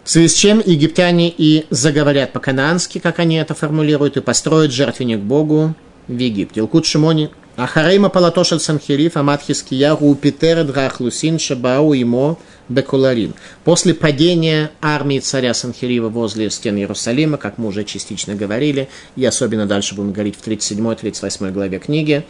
В связи с чем египтяне и заговорят по-канански, как они это формулируют, и построят жертвенник Богу в Египте. Илкут Шимони. Ахарейма палатошель санхириф аматхиски ягу питер драхлусин шабау имо бекуларин. После падения армии царя Санхирива возле стен Иерусалима, как мы уже частично говорили, и особенно дальше будем говорить в 37-38 главе книги,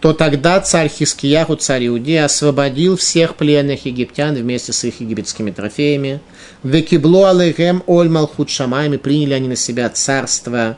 то тогда царь Хискияху, царь Иудеи, освободил всех пленных египтян вместе с их египетскими трофеями. Векиблу алейхем оль малхут шамайми, приняли они на себя царство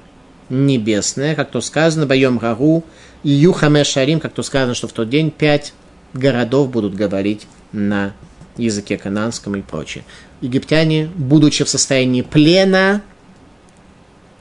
небесное, как то сказано, боем гару, и юхаме шарим, как то сказано, что в тот день пять городов будут говорить на языке кананском и прочее. Египтяне, будучи в состоянии плена,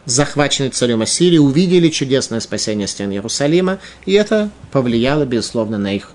захваченные царем Ассирии, увидели чудесное спасение стен Иерусалима, и это повлияло, безусловно, на их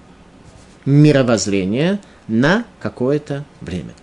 мировоззрение на какое-то время.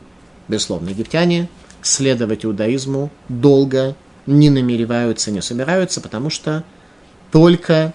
Безусловно, египтяне следовать иудаизму долго не намереваются, не собираются, потому что только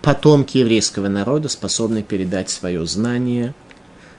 потомки еврейского народа способны передать свое знание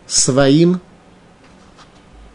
своим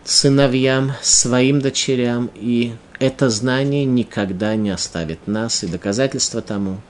сыновьям, своим дочерям, и это знание никогда не оставит нас. И доказательство тому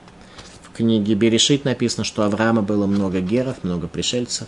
в книге Берешит написано, что Авраама было много геров, много пришельцев.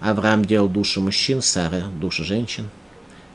Авраам делал души мужчин, Сара – души женщин.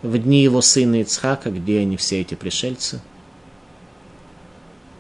В дни его сына Ицхака, где они все эти пришельцы?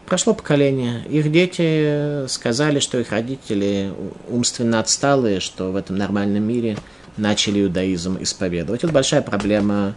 прошло поколение. Их дети сказали, что их родители умственно отсталые, что в этом нормальном мире начали иудаизм исповедовать. Это большая проблема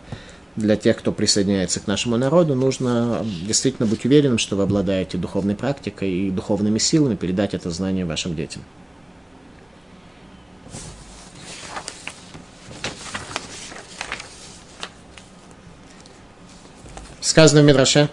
для тех, кто присоединяется к нашему народу. Нужно действительно быть уверенным, что вы обладаете духовной практикой и духовными силами передать это знание вашим детям. Сказано в Мидраше.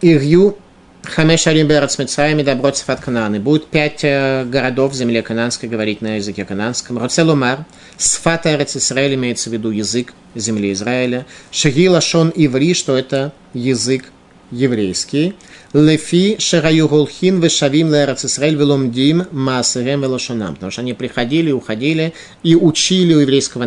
Ирью Хамеш Алим Берец Мицраем и Добротцев от Кананы. Будет пять э, городов в земле кананской, говорить на языке кананском. Роцелумар, Сфат Эрец Исраэль имеется в виду язык земли Израиля. Шагила Шон Иври, что это язык еврейский. Лефи Шараю Гулхин Вешавим Лерец Исраэль Веломдим Маасерем Велошонам. Потому что они приходили, уходили и учили у еврейского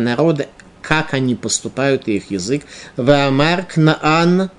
народа, как они поступают, и их язык. Ваамар Кнаан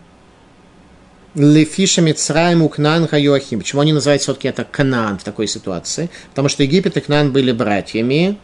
Лефиша Мицраем у Кнан Хайоахим. Почему они называют все-таки это Канан в такой ситуации? Потому что Египет и Кнан были братьями,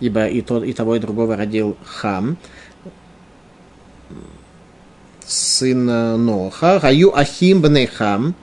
ибо и, тот, и того, и другого родил Хам, сын Ноха. Гаю Ахим Бнейхам,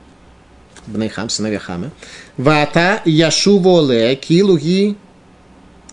Бнейхам, сыновья Хама. Вата Яшу Воле, Килуги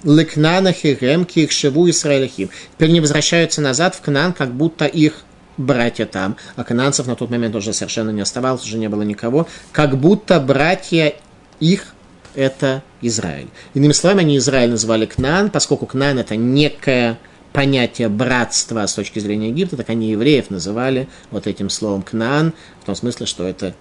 Лекнана Хирем, Киршеву Исраилахим. Теперь они возвращаются назад в Кнан, как будто их братья там, а кананцев на тот момент уже совершенно не оставалось, уже не было никого, как будто братья их это Израиль. Иными словами, они Израиль называли Кнан, поскольку Кнан это некое понятие братства с точки зрения Египта, так они евреев называли вот этим словом Кнаан, в том смысле, что это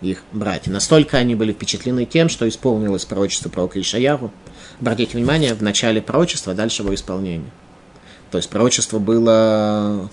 их братья. Настолько они были впечатлены тем, что исполнилось пророчество пророка Ишаяру. Обратите внимание, в начале пророчества, дальше его исполнение. То есть пророчество было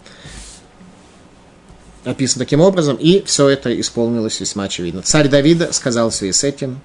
описан таким образом, и все это исполнилось весьма очевидно. Царь Давида сказал в связи с этим,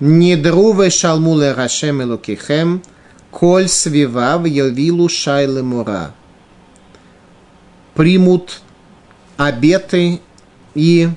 «Недруве шалмуле рашем элукихем, коль свивав явилу шайле мура». Примут обеты и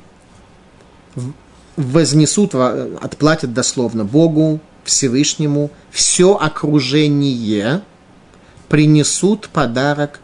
вознесут, отплатят дословно Богу, Всевышнему, все окружение принесут подарок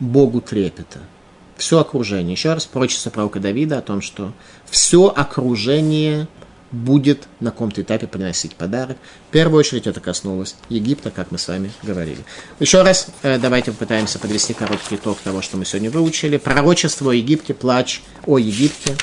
Богу трепета – все окружение. Еще раз, пророчество пророка Давида о том, что все окружение будет на каком-то этапе приносить подарок. В первую очередь это коснулось Египта, как мы с вами говорили. Еще раз э, давайте попытаемся подвести короткий итог того, что мы сегодня выучили. Пророчество о Египте, плач о Египте.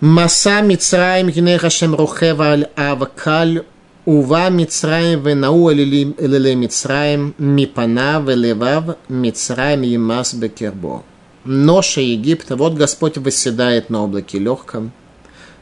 Маса Мицраим Гинехашем Рухева Аль Авкаль Ува Мицраем венау элиле Мицраем мипана велевав Мицраем емас бекербо. Ноша Египта, вот Господь восседает на облаке легком,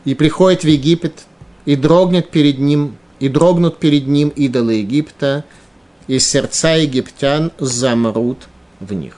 и приходит в Египет, и дрогнет перед ним, и дрогнут перед ним идолы Египта, и сердца египтян замрут в них.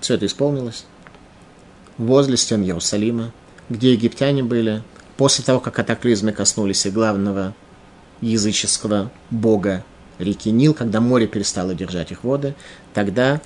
Все это исполнилось возле стен Иерусалима, где египтяне были – После того, как катаклизмы коснулись и главного языческого бога реки Нил, когда море перестало держать их воды, тогда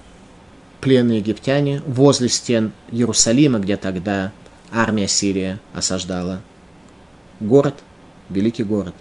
пленные египтяне возле стен Иерусалима, где тогда армия Сирия осаждала город, великий город,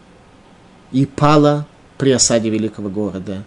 и пала при осаде великого города.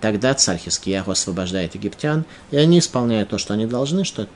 Тогда царь Хискияху освобождает египтян, и они исполняют то, что они должны, что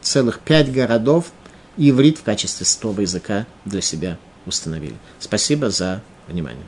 целых пять городов иврит в качестве святого языка для себя установили. Спасибо за внимание.